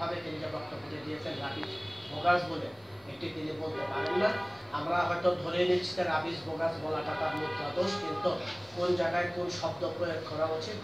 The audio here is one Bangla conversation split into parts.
ভাবে তিনি যে বক্তব্যটি দিয়েছেন রাবিশ বোগাস বলে এটি তিনি বলতে পারেন না। আমরা হয়তো ধরে নিচ্ছি যে রাবিশ বোগাস বলাটা তার কিন্তু কোন জায়গায় কোন শব্দ প্রয়োগ করা উচিত?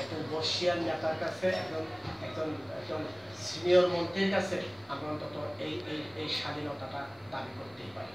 একজন বর্ষিয়ান নেতার কাছে, একজন একজন একজন সিনিয়র মন্ত্রীর কাছে আমরা অন্তত এই এই এই স্বাধীনতাটা দাবি করতেই পারি।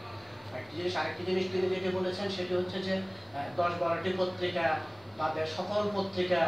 একটি জিনিস, আরেকটি জিনিস তিনি যেটি বলেছেন সেটি হচ্ছে যে দশ বারোটি পত্রিকা বাদে সকল পত্রিকা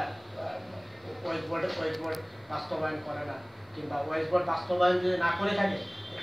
ওয়েস্ট বোর্ড ওয়েস্ট বোর্ড বাস্তবায়ন করে না। কিংবা ওয়েস্ট বোর্ড বাস্তবায়ন যদি না করে থাকে,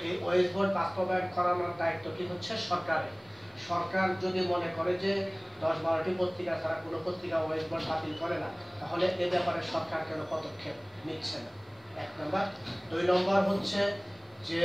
এই ওয়েস্ট বোর্ড বাস্তবায়ন করানোর দায়িত্ব কি হচ্ছে সরকারের? সরকার যদি মনে করে যে দশ বারোটি পত্রিকা ছাড়া কোনো পত্রিকা ওয়েস্ট বোর্ড বাতিল করে না, তাহলে এ ব্যাপারে সরকার কেন পদক্ষেপ নিচ্ছে না। এক নম্বর। দুই নম্বর হচ্ছে যে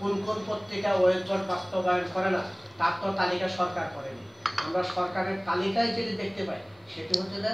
কোন কোন পত্রিকা ওয়েস্ট বোর্ড বাস্তবায়ন করে না, তার তো তালিকা সরকার করেনি। আমরা সরকারের তালিকায় যেটি দেখতে পাই, সেটি হচ্ছে যে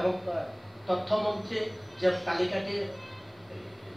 এবং তথ্যমন্ত্রী যে তালিকাটি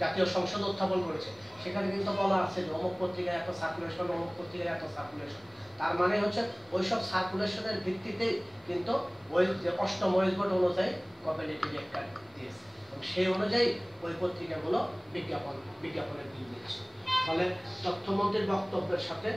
জাতীয় সংসদ উত্থাপন করেছে, সেখানে কিন্তু বলা আছে যে অমুক পত্রিকায় এত সার্কুলেশন অমুক পত্রিকায় এত সার্কুলেশন তার মানে হচ্ছে ওইসব সার্কুলেশনের ভিত্তিতেই কিন্তু ওই যে অষ্টম ওয়েস বোর্ড অনুযায়ী কমিউনিটি একটা দিয়েছে এবং সেই অনুযায়ী ওই পত্রিকাগুলো বিজ্ঞাপন বিজ্ঞাপনের বিল দিচ্ছে ফলে তথ্যমন্ত্রীর বক্তব্যের সাথে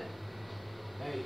এই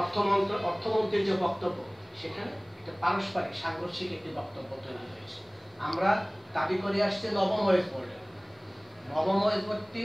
অর্থমন্ত্র, অর্থমন্ত্রীর যে বক্তব্য, সেখানে একটা পারস্পরিক, সাংঘর্ষিক একটি বক্তব্য তৈরি আমরা দাবি করে আসছি নবম ওয়েস বোর্ডে নবম ওয়েস বোর্ডটি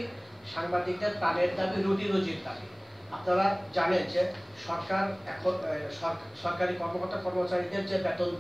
সাংবাদিকদের প্রাণের দাবি রুটি রুজির দাবি। আপনারা জানেন যে সরকার এখন সরকারি কর্মকর্তা কর্মচারীদের যে বেতন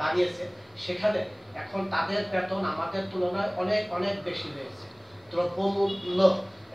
বাড়িয়েছে, সেখানে এখন তাদের বেতন আমাদের তুলনায় অনেক অনেক বেশি হয়েছে। দ্রব্যমূল্য,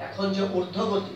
এখন যে ঊর্ধ্বগতি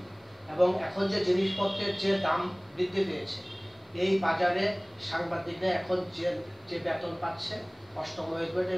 এবং এখন যে জিনিসপত্রের যে দাম বৃদ্ধি পেয়েছে, এই বাজারে সাংবাদিকরা এখন যে যে বেতন পাচ্ছে অষ্টম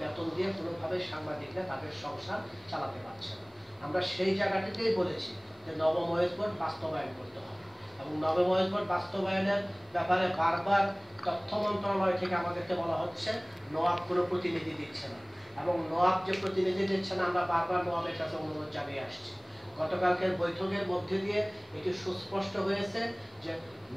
বেতন দিয়ে কোনোভাবে সাংবাদিকরা তাদের সংসার চালাতে পারছে না। আমরা সেই জায়গাটিতেই বলেছি যে নবম ওয়েজবোর্ড বাস্তবায়ন করতে হবে। এবং নবম ওয়েজবোর্ড বাস্তবায়নের ব্যাপারে বারবার তথ্য মন্ত্রণালয় থেকে আমাদেরকে বলা হচ্ছে নোয়াব কোনো প্রতিনিধি দিচ্ছে না। এবং নোয়াব যে প্রতিনিধি দিচ্ছে না, আমরা বারবার নোয়াবের কাছে অনুরোধ জানিয়ে আসছি। গতকালকের বৈঠকের মধ্যে দিয়ে এটি সুস্পষ্ট হয়েছে যে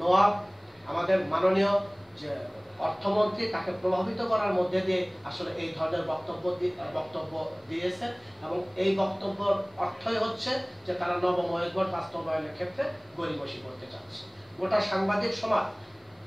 নোয়াব আমাদের মাননীয় যে অর্থমন্ত্রী তাকে প্রভাবিত করার মধ্যে দিয়ে আসলে এই ধরনের বক্তব্য বক্তব্য দিয়েছে এবং এই বক্তব্যর অর্থই হচ্ছে যে তারা নবম ওয়েজবোর্ড বাস্তবায়নের ক্ষেত্রে গরিবসী করতে চাচ্ছে। গোটা সাংবাদিক সমাজ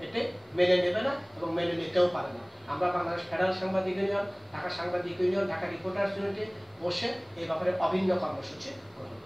এটি মেনে নেবে না এবং মেনে নিতেও পারে না। আমরা বাংলাদেশ ফেডারেল সাংবাদিক ইউনিয়ন, ঢাকা সাংবাদিক ইউনিয়ন, ঢাকা রিপোর্টার্স ইউনিটি বসে এই ব্যাপারে অভিন্ন কর্মসূচি গ্রহণ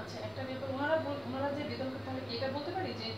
আচ্ছা একটা ব্যাপার ওনারা ওনারা যে বেতন তাহলে এটা বলতে পারি যে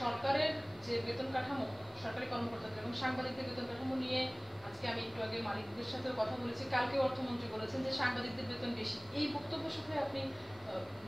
সরকারের যে বেতন কাঠামো, সরকারি কর্মকর্তাদের এবং সাংবাদিকদের বেতন কাঠামো নিয়ে আজকে আমি একটু আগে মালিকদের সাথে কথা বলেছি কালকে অর্থমন্ত্রী বলেছেন যে সাংবাদিকদের বেতন বেশি। এই বক্তব্যের সাথে আপনি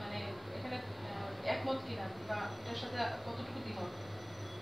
মানে এখানে একমত কিনা বা এটার সাথে কতটুকু দ্বিমত?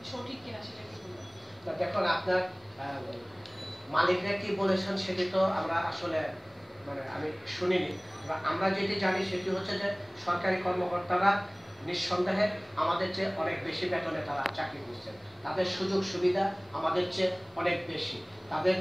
সঠিক কিনা সেটা একটু বলবেন দেখুন, আপনার মালিকরা কি বলেছেন সেটি তো আমরা আসলে মানে আমি শুনিনি। বা আমরা যেটি জানি সেটি হচ্ছে যে সরকারি কর্মকর্তারা নিঃসন্দেহে আমাদের চেয়ে অনেক বেশি বেতনে তারা চাকরি করছেন তাদের সুযোগ সুবিধা আমাদের চেয়ে অনেক বেশি। তাদের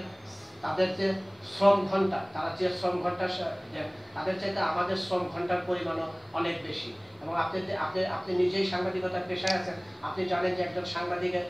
তাদের যে শ্রম ঘণ্টা তারা যে শ্রম ঘণ্টা দেন, তাদের চাইতে আমাদের শ্রম ঘণ্টার পরিমাণও অনেক বেশি। এবং আপনি আপনি আপনি নিজেই সাংবাদিকতার পেশায় আছেন, আপনি জানেন যে একজন সাংবাদিকের,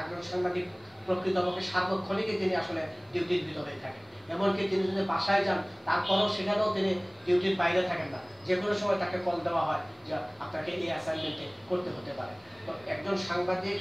একজন সাংবাদিক প্রকৃতপক্ষে সার্বক্ষণিকই তিনি আসলে ডিউটির ভিতরেই থাকেন। এমনকি তিনি যদি বাসায় যান, তারপরেও সেখানেও তিনি ডিউটির বাইরে থাকেন না। যে কোনো সময় তাকে কল দেওয়া হয় যে আপনাকে এই অ্যাসাইনমেন্টে করতে হতে পারে। তো একজন সাংবাদিক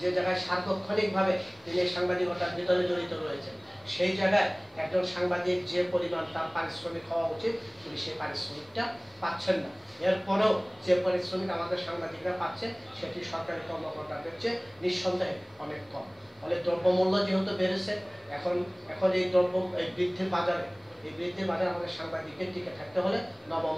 যে জায়গায় সার্বক্ষণিকভাবে তিনি সাংবাদিকতার ভিতরে জড়িত রয়েছেন, সেই জায়গায় একজন সাংবাদিক যে পরিমাণ তার পারিশ্রমিক হওয়া উচিত তিনি সেই পারিশ্রমিকটা পাচ্ছেন না। এরপরেও যে পারিশ্রমিক আমাদের সাংবাদিকরা পাচ্ছে, সেটি সরকারি কর্মকর্তাদের চেয়ে নিঃসন্দেহে অনেক কম। ফলে দ্রব্যমূল্য যেহেতু বেড়েছে, এখন এখন এই দ্রব্য, এই বৃদ্ধির বাজারে, এই বৃদ্ধির বাজারে আমাদের সাংবাদিকের টিকে থাকতে হলে নবম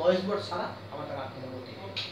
বোর্ড ছাড়া আমাদের আর।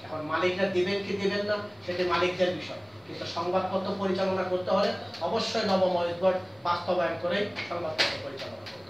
এখন মালিকরা দিবেন কি দিবেন না, সেটি মালিকদের বিষয় কিন্তু সংবাদপত্র পরিচালনা করতে হলে অবশ্যই নবম বোর্ড বাস্তবায়ন করেই সংবাদপত্র পরিচালনা করবে